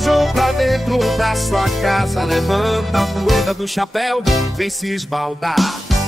João pra dentro da sua casa. Levanta a poeira do chapéu, vem se esbaldar.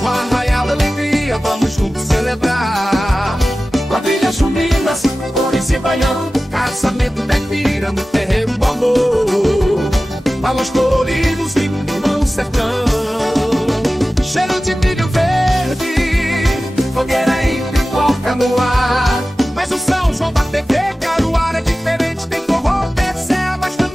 Com a arraial alegria, vamos juntos celebrar. Quadrilhas juninas, cores e baião. Casamento da pira no terreiro do amor. Balões coloridos no sertão. Cheiro de milho verde Fogueira em pipoca no ar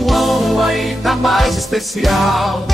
João ainda mais especial